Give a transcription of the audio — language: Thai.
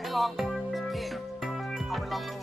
ให้ลองนี่เอาไปลองดู